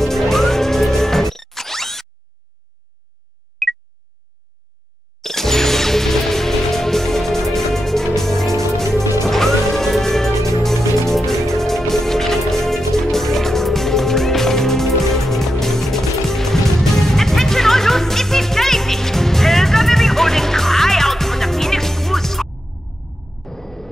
Attention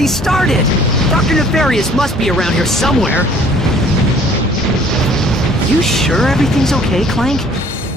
already started! Dr. Nefarious must be around here somewhere. You sure everything's okay, Clank?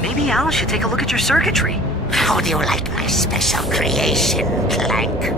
Maybe Alice should take a look at your circuitry. How do you like my special creation, Clank?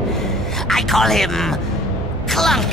I call him Clunk.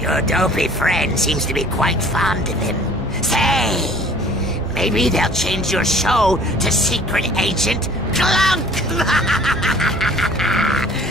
Your dopey friend seems to be quite fond of him. Say, maybe they'll change your show to Secret Agent Clunk.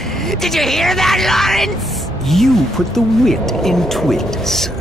Did you hear that, Lawrence? You put the wit in twit, sir.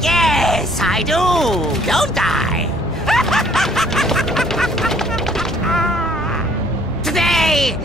Yes, I do, don't I? Today,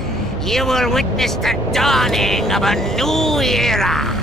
you will witness the dawning of a new era.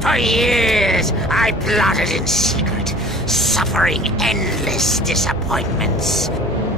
For years, I plotted in secret, suffering endless disappointments.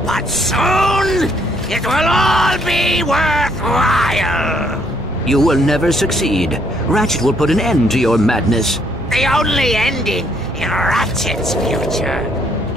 But soon, it will all be worthwhile. You will never succeed. Ratchet will put an end to your madness. The only ending in Ratchet's future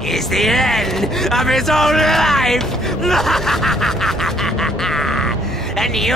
is the end of his own life. and you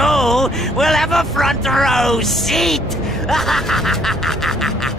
will have a front row seat.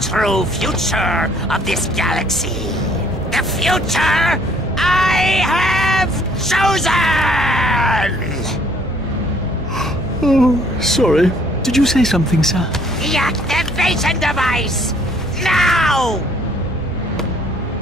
true future of this galaxy. The future I have chosen! Oh, sorry. Did you say something, sir? The activation device! Now!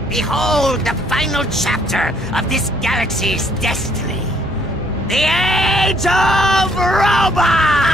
Behold the final chapter of this galaxy's destiny. The Age of Robots!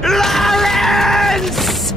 Lawrence!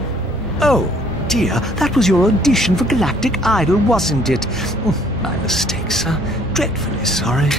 Oh, dear, that was your audition for Galactic Idol, wasn't it? Oh, my mistake, sir. Dreadfully sorry.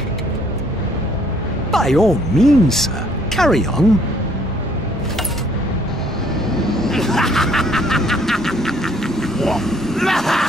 By all means, sir. Carry on. Ha ha!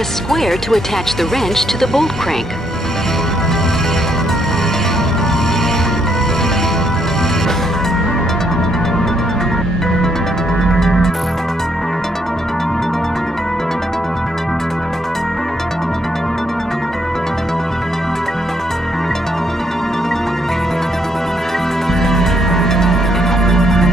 Press square to attach the wrench to the bolt crank.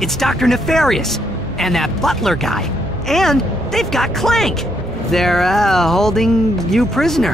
It's Dr. Nefarious and that butler guy. And they've got Clank. They're uh, holding you prisoner.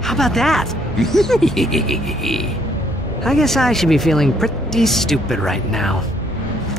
How about that? I guess I should be feeling pretty stupid right now.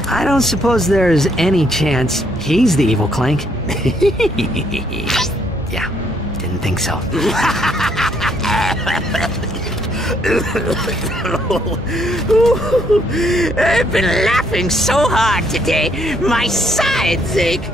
I don't suppose there's any chance he's the evil Clank. yeah, didn't think so. I've been laughing so hard today, my sides ache.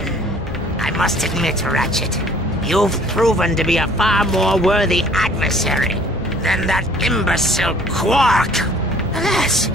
I must admit, Ratchet, you've proven to be a far more worthy adversary than that imbecile Qwark. Alas,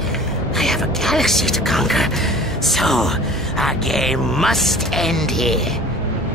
I have a galaxy to conquer, so our game must end here.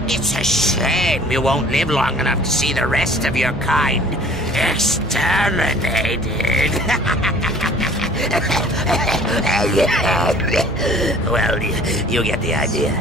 It's a shame you won't live long enough to see the rest of your kind exterminated. well, you, you get the idea.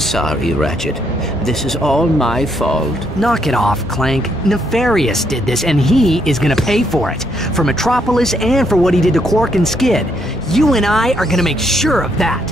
sorry, Ratchet. This is all my fault. Knock it off, Clank. Nefarious did this, and he is gonna pay for it. For Metropolis and for what he did to Qwark and Skidd. You and I are gonna make sure of that.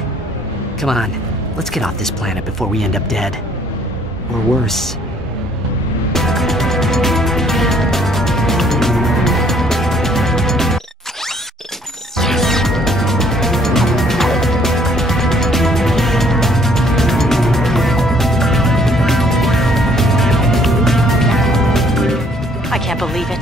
Come on, let's get off this planet before we end up dead. Or worse.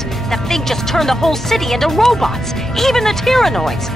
it. That thing just turned the whole city into robots, even the Tyhrranoids.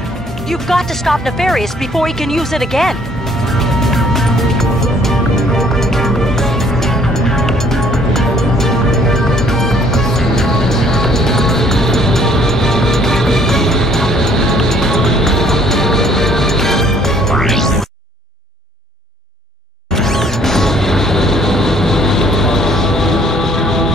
You've got to stop Nefarious before he can use it again.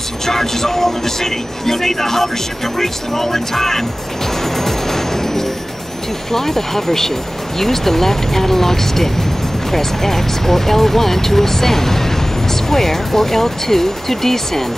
Explosive charges all over the city. You'll need the hover ship to reach them all in time. To fly the hover ship, use the left analog stick. Press X or L1 to ascend, square or L2 to descend.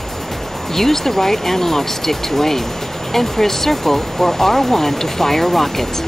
Use the right analog stick to aim, and press circle or R1 to fire rockets.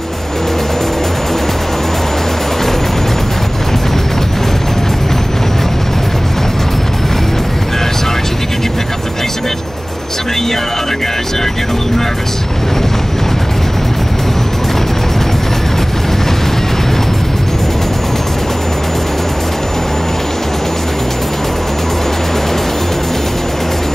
Some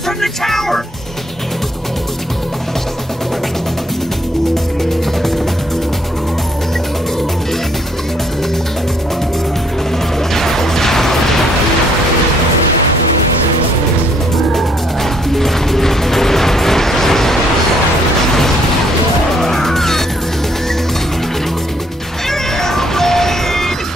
from the tower!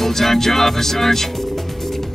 full-time job, Sarge.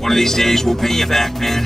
One of these days, we'll pay you back, man.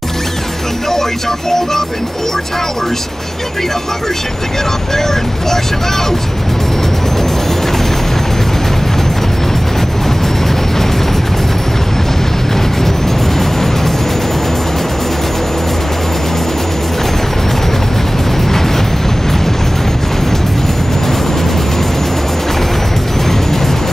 The Noids are holed up in four towers. You'll need a hover ship to get up there and flush them out!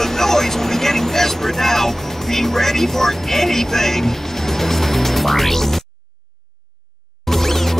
The Noids will be getting desperate now. Be ready for anything.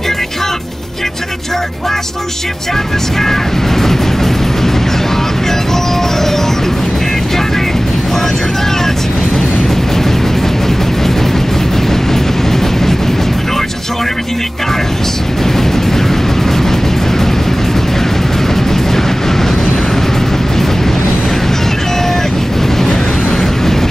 Here they come! Get to the turret! Blast those ships out of the sky!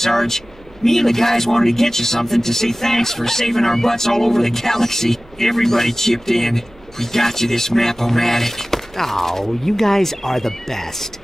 Sarge. Me and the guys wanted to get you something to say thanks for saving our butts all over the galaxy. Everybody chipped in. We got you this map-o-matic. Oh, you guys are the best.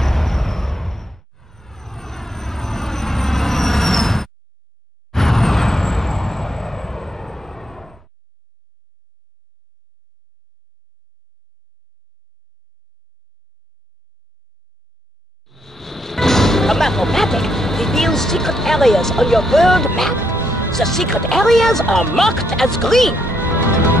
Green.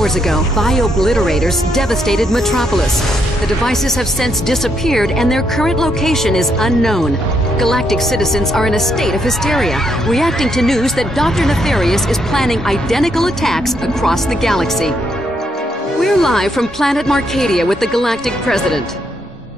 Hours ago, bio-obliterators devastated Metropolis. The devices have since disappeared and their current location is unknown. Galactic citizens are in a state of hysteria, reacting to news that Dr. Nefarious is planning identical attacks across the galaxy. We're live from planet Marcadia with the Galactic President.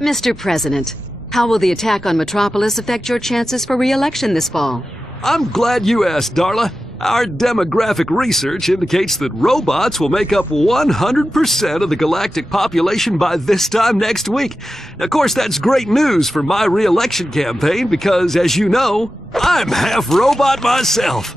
Mr. President, how will the attack on Metropolis affect your chances for re-election this fall? I'm glad you asked, Darla. Our demographic research indicates that robots will make up 100% of the galactic population by this time next week. Of course, that's great news for my re-election campaign because, as you know, I'm half robot myself.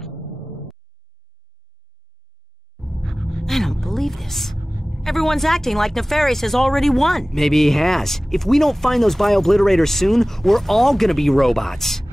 I don't believe this. Everyone's acting like Nefarious has already won. Maybe he has. If we don't find those bio-obliterators soon, we're all gonna be robots.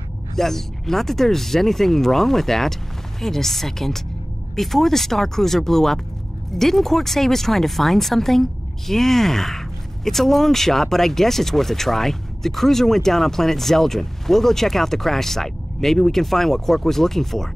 Uh, not that there's anything wrong with that. Wait a second. Before the Star Cruiser blew up, didn't Qwark say he was trying to find something? Yeah. It's a long shot, but I guess it's worth a try. The cruiser went down on planet Zeldrin. We'll go check out the crash site. Maybe we can find what Qwark was looking for.